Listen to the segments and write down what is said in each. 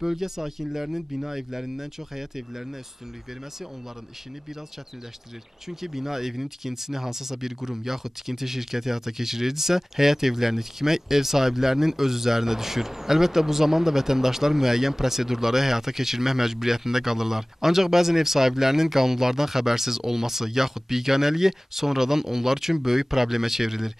Bölgə sakinlərinin bina evlərindən çox həyət evlərinə üstünlük verməsi onların işini biraz çətinləşdirir. Çünki bina evinin tikintisini hansısa bir qurum yaxud tikinti şirkəti həyata keçirirdisə, həyət evlərini tikmək ev sahiblərinin öz üzərinə düşür. Əlbəttə bu zaman da vətəndaşlar müəyyən prosedurları həyata keçirmək məcburiyyətində qalırlar. Ancaq bəzən ev sahiblərinin qanunlardan xəbərsiz olması yaxud biganəliyi sonradan onlar üçün böyük problemə çevrilir.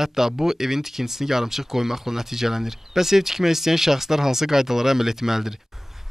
Hətta bu evin tikintisini yarımçıq qoymaqla nəticələnir. Bəs ev tikmək istəyən şəxslər hansı qaydalara əməl etməlidir?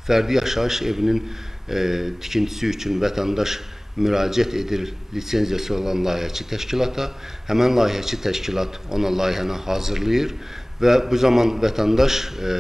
Fərdi yaşayış evinin e, tikintisi üçün vətəndaş müraciət edir lisenziyası olan layihəçi təşkilata. Həmin layihəçi təşkilat ona layihəni hazırlayır və bu zaman vətəndaş e,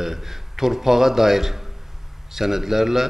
torpağa dair sənədlərlə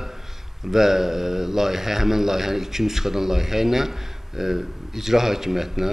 və e, layihə həmin layihəni iki nüsxədən layihə ilə icra hakimiyyətinə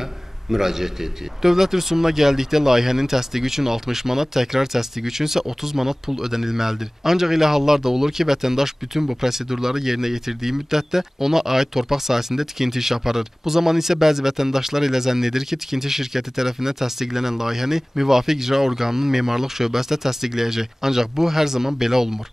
müraciət edir. Dövlət rüsumuna gəldikdə layihənin təsdiqi üçün 60 manat, təkrar təsdiqi üçün isə 30 manat pul ödənilməlidir. Ancaq elə hallar da olur ki, vətəndaş bütün bu prosedurları yerinə yetirdiyi müddətdə ona aid torpaq sahəsində tikinti işi aparır. Bu zaman isə bəzi vətəndaşlar elə zənn edir ki, tikinti şirkəti tərəfindən təsdiqlənən layihəni müvafiq icra orqanının memarlıq şöbəsi də təsdiqləyəcək. Ancaq bu hər zaman belə olmur.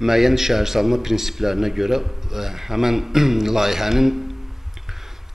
Müəyyən şəhərsalma prinsiplərinə görə ə, həmin layihənin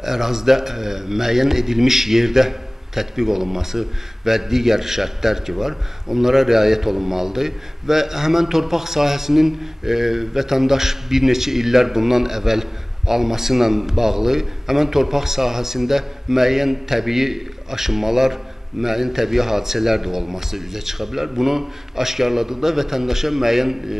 ərazidə ə, e, müəyyən edilmiş yerdə tətbiq olunması və digər şərtlər ki var, onlara riayət olunmalıdır və həmin torpaq sahəsinin e, vətəndaş bir neçə illər bundan əvvəl alması ilə bağlı həmin torpaq sahəsində müəyyən təbii aşınmalar, müəyyən təbii hadisələr də olması üzə çıxa bilər. Bunu aşkarladıqda vətəndaşa müəyyən e,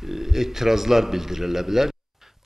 e etirazlar bildirilə bilər.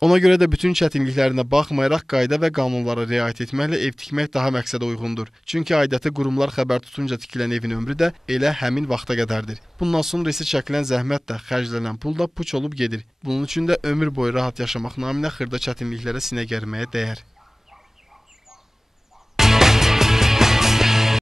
Ona görə də bütün çətinliklərinə baxmayaraq qayda və qanunlara riayət etməklə ev tikmək daha məqsədə uyğundur. Çünki aidiyyatı qurumlar xəbər tutunca tikilən evin ömrü də elə həmin vaxta qədərdir. Bundan sonra isə çəkilən zəhmət də, xərclənən pul da puç olub gedir. Bunun üçün də ömür boyu rahat yaşamaq naminə xırda çətinliklərə sinə gərməyə dəyər.